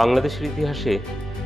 বাংলাদেশের ইতিহাসে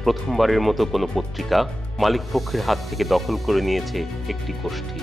প্রথমবারের মতো কোনো পত্রিকা মালিকপক্ষের হাত থেকে দখল করে নিয়েছে একটি গোষ্ঠী।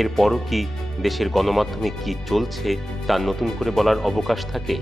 এরপরও কি দেশের গণমাধ্যমে কি চলছে তা নতুন করে বলার অবকাশ থাকে?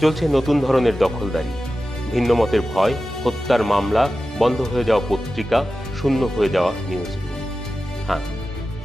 চলছে নতুন ধরনের দখলদারি। ভিন্ন মতের ভয়, হত্যার মামলা, বন্ধ হয়ে যাওয়া পত্রিকা, শূন্য হয়ে যাওয়া নিউজ হ্যাঁ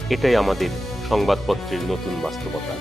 এটাই আমাদের সংবাদপত্রের নতুন বাস্তবতা।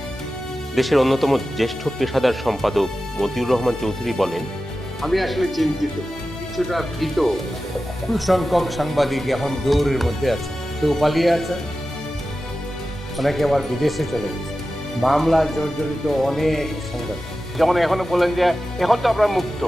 দেশের অন্যতম জ্যেষ্ঠ পেশাদার সম্পাদক মতিউর রহমান চৌধুরী বলেন আমি আসলে চিন্তিত কিছুটা ভীত। খুব সংখ্যক সাংবাদিক এখন দৌড়ের মধ্যে আছে। কেউ পালিয়ে আছে অনেকে আবার বিদেশে চলে গেছে। মামলা জর্জরিত অনেক সাংবাদিক যেমন এখন বলেন যে এখন তো আপনার মুক্ত।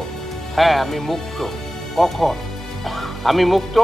হ্যাঁ আমি মুক্ত। কখন? আমি মুক্ত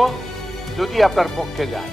যদি আপনার পক্ষে যায়।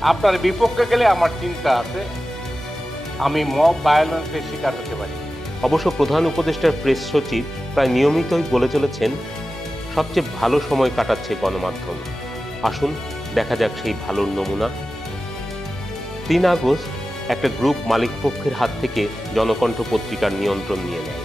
আপনার বিপক্ষে গেলে আমার চিন্তা আছে। আমি মব ভায়োলেন্সের শিকার হতে পারি। অবশ্য প্রধান উপদেষ্টার প্রেস সচিব প্রায় নিয়মিতই বলে চলেছেন, সবচেয়ে ভালো সময় কাটাচ্ছে গণমাধ্যম। আসুন, দেখা যাক সেই ভালোর নমুনা। তিন আগস্ট, একটা গ্রুপ মালিকপক্ষের হাত থেকে জনকণ্ঠ পত্রিকার নিয়ন্ত্রণ নিয়ে নেয়।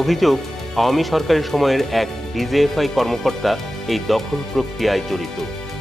অভিযোগ, আওয়ামী সরকারের সময়ের এক ডিজেএফআই কর্মকর্তা এই দখল প্রক্রিয়ায় জড়িত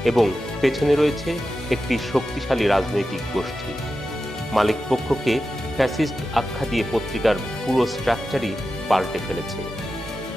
এবং পেছনে রয়েছে একটি শক্তিশালী রাজনৈতিক গোষ্ঠী। মালিকপক্ষকে ফ্যাসিস্ট আখ্যা দিয়ে পত্রিকার পুরো স্ট্রাকচারই পাল্টে ফেলেছে।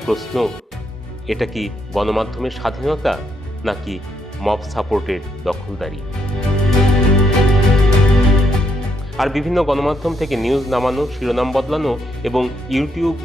প্রশ্ন, এটা কি গণমাধ্যমের স্বাধীনতা, নাকি মব সাপোর্টের দখলদারি? আর বিভিন্ন গণমাধ্যম থেকে নিউজ নামানো, শিরোনাম বদলানো এবং ইউটিউব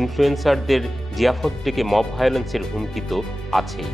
ইনফ্লুয়েন্সারদের জিয়াফত থেকে মব ভায়োলেন্সের হুমকি তো আছেই।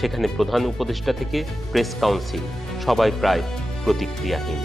সেখানে প্রধান উপদেষ্টা থেকে প্রেস কাউন্সিল, সবাই প্রায় প্রতিক্রিয়াহীন।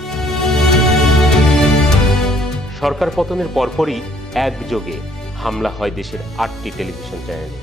সরকার পতনের পরপরই একযোগে হামলা হয় দেশের আটটি টেলিভিশন চ্যানেলে।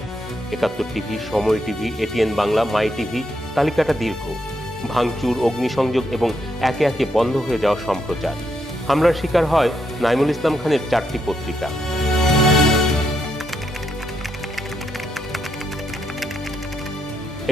Ekattor TV, Somoy TV, ATN Bangla, my TV, তালিকাটা দীর্ঘ। ভাঙচুর, অগ্নিসংযোগ এবং একে একে বন্ধ হয়ে যাওয়া সম্প্রচার। হামলার শিকার হয় নাইমুল ইসলাম খানের চারটি পত্রিকা।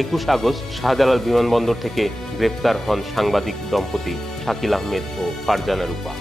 একুশ আগস্ট শাহজালাল বিমানবন্দর থেকে গ্রেপ্তার হন সাংবাদিক দম্পতি শাকিল আহমেদ ও ফারজানা রূপা।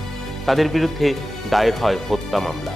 তাদের বিরুদ্ধে দায়ের হয় হত্যা মামলা।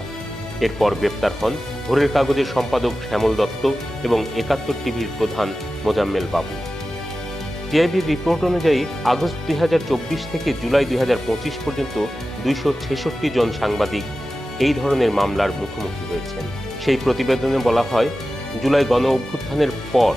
এরপর গ্রেপ্তার হন ভোরের কাগজের সম্পাদক শ্যামল দত্ত এবং একাত্তর টিভির প্রধান মোজাম্মেল বাবু। টিআইবির রিপোর্ট অনুযায়ী আগস্ট দুই হাজার চব্বিশ থেকে জুলাই দুই হাজার পঁচিশ পর্যন্ত দুইশো ছেষট্টি জন সাংবাদিক এই ধরনের মামলার মুখোমুখি হয়েছেন। সেই প্রতিবেদনে বলা হয়, জুলাই গণ অভ্যুত্থানের পর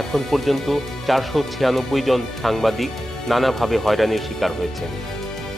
এখন পর্যন্ত চারশো ছিয়ানব্বই জন সাংবাদিক নানাভাবে হয়রানির শিকার হয়েছেন।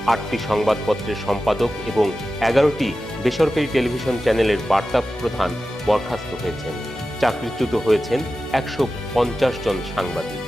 আটটি সংবাদপত্রের সম্পাদক এবং এগারোটি বেসরকারি টেলিভিশন চ্যানেলের বার্তা প্রধান বরখাস্ত হয়েছেন। চাকরিচ্যুত হয়েছেন একশো পঞ্চাশ জন সাংবাদিক।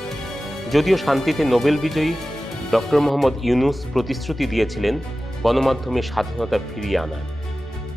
যদিও শান্তিতে নোবেল বিজয়ী ডক্টর মোহাম্মদ ইউনুস প্রতিশ্রুতি দিয়েছিলেন গণমাধ্যমে স্বাধীনতা ফিরিয়ে আনার।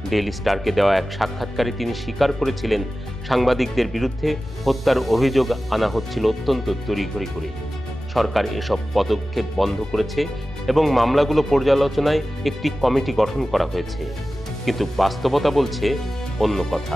ডেইলি স্টারকে দেওয়া এক সাক্ষাৎকারে তিনি স্বীকার করেছিলেন, সাংবাদিকদের বিরুদ্ধে হত্যার অভিযোগ আনা হচ্ছিল অত্যন্ত তড়িঘড়ি করে। সরকার এসব পদক্ষেপ বন্ধ করেছে এবং মামলাগুলো পর্যালোচনায় একটি কমিটি গঠন করা হয়েছে। কিন্তু বাস্তবতা বলছে অন্য কথা।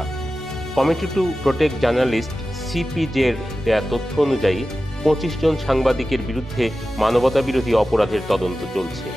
কমিটি টু প্রোটেক্ট জার্নালিস্ট সিপিজের দেয়া তথ্য অনুযায়ী পঁচিশ জন সাংবাদিকের বিরুদ্ধে মানবতা বিরোধী অপরাধের তদন্ত চলছে।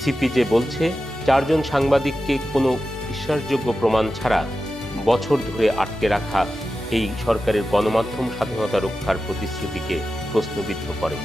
সিপিজে বলছে চারজন সাংবাদিককে কোনো বিশ্বাসযোগ্য প্রমাণ ছাড়া বছর ধরে আটকে রাখা এই সরকারের গণমাধ্যম স্বাধীনতা রক্ষার প্রতিশ্রুতিকে প্রশ্নবিদ্ধ করে।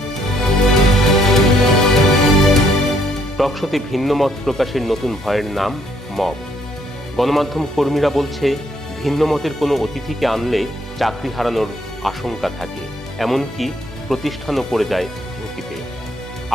টকশোতে ভিন্ন মত প্রকাশের নতুন ভয়ের নাম মব। গণমাধ্যম কর্মীরা বলছে ভিন্ন মতের কোনো অতিথিকে আনলে চাকরি হারানোর আশঙ্কা থাকে, এমনকি প্রতিষ্ঠানও পড়ে যায় ঝুঁকিতে।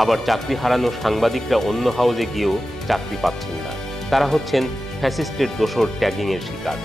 আবার চাকরি হারানো সাংবাদিকরা অন্য হাউজে গিয়েও চাকরি পাচ্ছেন না। তারা হচ্ছেন ফ্যাসিস্টের দোসর ট্যাগিংয়ের শিকার।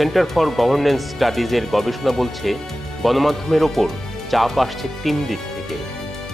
সেন্টার ফর গভর্নেন্স স্টাডিজের গবেষণা বলছে, গণমাধ্যমের ওপর চাপ আসছে তিন দিক থেকে।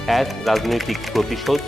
এক, রাজনৈতিক প্রতিশোধ,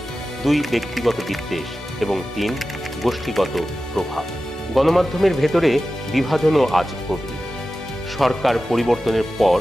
দুই, ব্যক্তিগত বিদ্বেষ এবং তিন, গোষ্ঠীগত প্রভাব। গণমাধ্যমের ভেতরে বিভাজনও আজ গভীর। সরকার পরিবর্তনের পর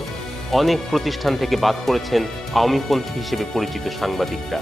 অনেক প্রতিষ্ঠান থেকে বাদ পড়েছেন আওয়ামীপন্থী হিসেবে পরিচিত সাংবাদিকরা।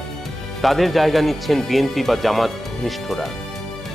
তাদের জায়গা নিচ্ছেন বিএনপি বা জামাত ঘনিষ্ঠরা।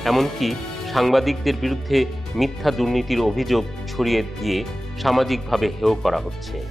এমনকি সাংবাদিকদের বিরুদ্ধে মিথ্যা দুর্নীতির অভিযোগ ছড়িয়ে দিয়ে সামাজিকভাবে হেয় করা হচ্ছে।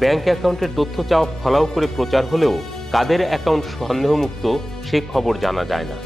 ব্যাংক অ্যাকাউন্টের তথ্য চাওয়া ফলাও করে প্রচার হলেও কাদের অ্যাকাউন্ট সন্দেহমুক্ত সে খবর জানা যায় না।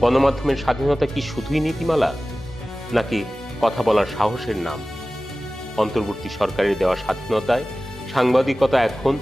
গণমাধ্যমের স্বাধীনতা কি শুধুই নীতিমালা, নাকি কথা বলার সাহসের নাম? অন্তর্বর্তী সরকারের দেওয়া স্বাধীনতায় সাংবাদিকতা এখন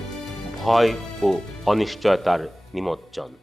ভয় ও অনিশ্চয়তার নিমজ্জন।